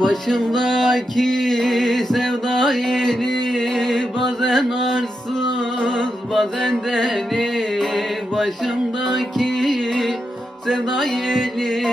Başımdaki sevda yeni Bazen arsız bazen deli. Başımdaki sevda yeni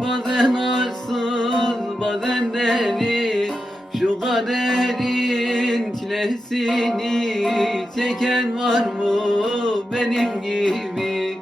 Bazen arsız bazen deli. Şu kaderin çilesini Çeken var mı benim gibi?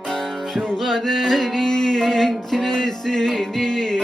Şu kaderin çilesini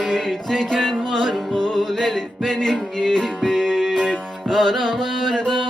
Çeken var mı Leli benim gibi Aralarda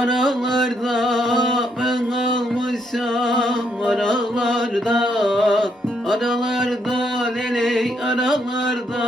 Aralarda ben kalmışam aralarda Aralarda leley aralarda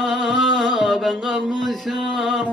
ben kalmışam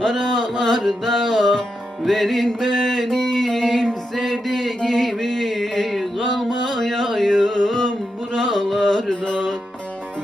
aralarda. Verin benim sevdiğimi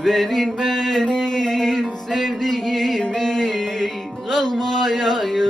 Verin benim sevdiğimi kalmayayım